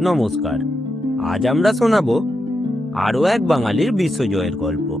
নমস্কার। আজ আমরা শোনাব আরও এক বাঙালির বিশ্বজয়ের গল্প।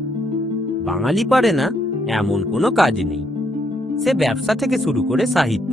বাঙালি পারে না এমন কোনো কাজ নেই। সে ব্যবসা থেকে শুরু করে সাহিত্য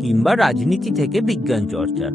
কিংবা রাজনীতি থেকে বিজ্ঞান চর্চা।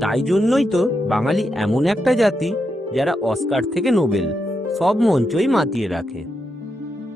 তাই জন্যই তো বাঙালি এমন একটা জাতি যারা অস্কার থেকে নোবেল সব মঞ্চই মাতিয়ে রাখে।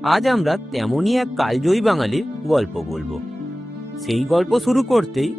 আজ আমরা তেমনই এক কালজয়ী বাঙালির গল্প বলব। সেই গল্প শুরু করতেই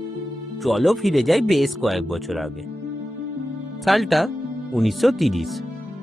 চলো ফিরে যাই বেশ কয়েক বছর আগে। সালটা উনিশশো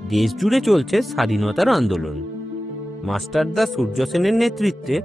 দেশ জুড়ে চলছে স্বাধীনতার আন্দোলন। মাস্টারদা সূর্য সেনের নেতৃত্বে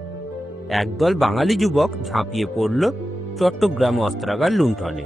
একদল বাঙালি যুবক ঝাঁপিয়ে পড়ল চট্টগ্রাম অস্ত্রাগার লুণ্ঠনে।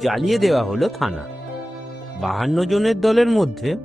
জ্বালিয়ে দেওয়া হলো থানা। বাহান্ন জনের দলের মধ্যে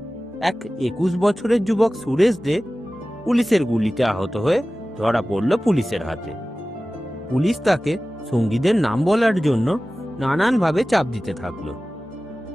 এক একুশ বছরের যুবক সুরেশ দে পুলিশের গুলিতে আহত হয়ে ধরা পড়ল পুলিশের হাতে। পুলিশ তাকে সঙ্গীদের নাম বলার জন্য নানানভাবে চাপ দিতে থাকল।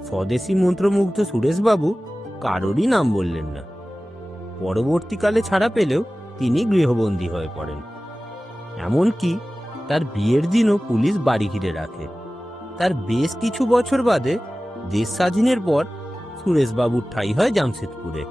স্বদেশী মন্ত্রমুগ্ধ সুরেশবাবু কারোরই নাম বললেন না। পরবর্তীকালে ছাড়া পেলেও তিনি গৃহবন্দী হয়ে পড়েন। এমনকি তার বিয়ের দিনও পুলিশ বাড়ি ঘিরে রাখে। তার বেশ কিছু বছর বাদে দেশ স্বাধীনের পর সুরেশবাবুর ঠাঁই হয় জামশেদপুরে।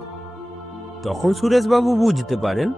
তখন সুরেশবাবু বুঝতে পারেন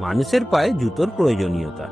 মানুষের পায়ে জুতোর প্রয়োজনীয়তা।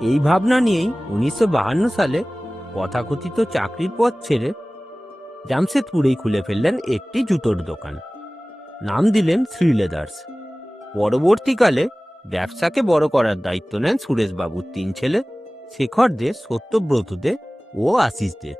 এই ভাবনা নিয়েই উনিশশো সালে কথাকথিত চাকরির পথ ছেড়ে জামশেদপুরেই খুলে ফেললেন একটি জুতোর দোকান। নাম দিলেন শ্রী লেদার্স। পরবর্তীকালে ব্যবসাকে বড় করার দায়িত্ব নেন সুরেশবাবুর তিন ছেলে, শেখর দে, সত্যব্রত দে ও আশিস দে।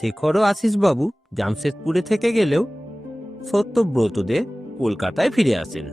শেখর ও আশিসবাবু জামশেদপুরে থেকে গেলেও সত্যব্রত দে কলকাতায় ফিরে আসেন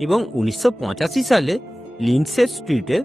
এবং উনিশশো পঁচাশি সালে লিন্ডসে স্ট্রিটে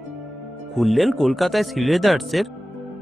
খুললেন কলকাতায় সিলেদার্সের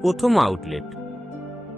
প্রথম আউটলেট।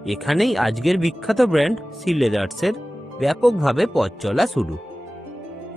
এখানেই আজকের বিখ্যাত ব্র্যান্ড সিলেদার্সের ব্যাপকভাবে পথ চলা শুরু।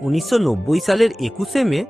উনিশশো নব্বই সালের একুশে মে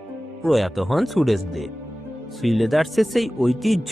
প্রয়াত হন সুরেশ দে শ্রীলেদার্সের সেই ঐতিহ্য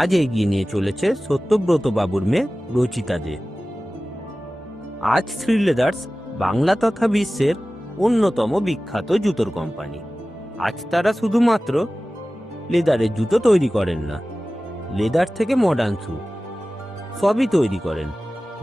আজ এগিয়ে নিয়ে চলেছে সত্যব্রত বাবুর মেয়ে রচিতা দে আজ শ্রীলেদার্স বাংলা তথা বিশ্বের অন্যতম বিখ্যাত জুতোর কোম্পানি। আজ তারা শুধুমাত্র লেদারের জুতো তৈরি করেন না, লেদার থেকে মডার্ন শু সবই তৈরি করেন।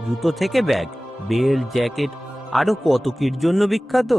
জুতো থেকে ব্যাগ বেল্ট জ্যাকেট আরও কত কির জন্য বিখ্যাত?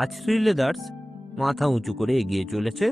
আজ শ্রী লেদার্স মাথা উঁচু করে এগিয়ে চলেছে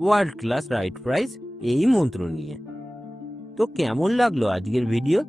ওয়ার্ল্ড ক্লাস রাইট প্রাইস এই মন্ত্র নিয়ে। তো কেমন লাগল আজকের ভিডিও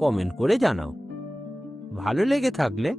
কমেন্ট করে জানাও। ভালো লেগে থাকলে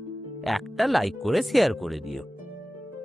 একটা লাইক করে শেয়ার করে দিও।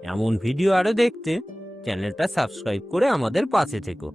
এমন ভিডিও আরও দেখতে চ্যানেলটা সাবস্ক্রাইব করে আমাদের পাশে থেকো।